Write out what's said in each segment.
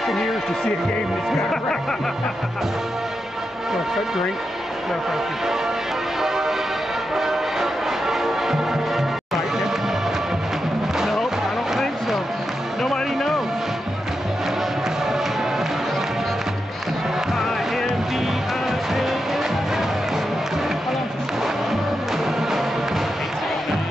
fucking years to see a game that's got wrecked. no, cut drink. No, thank you.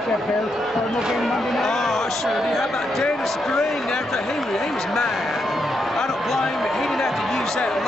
Watch that game Monday night? Oh, sure. How about Dennis Green after he, he was mad. I don't blame him. He didn't have to use that.